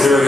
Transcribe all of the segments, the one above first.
Here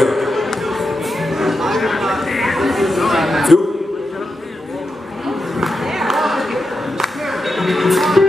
we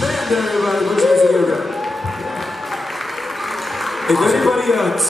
Band, everybody. Put your hands together. If anybody else.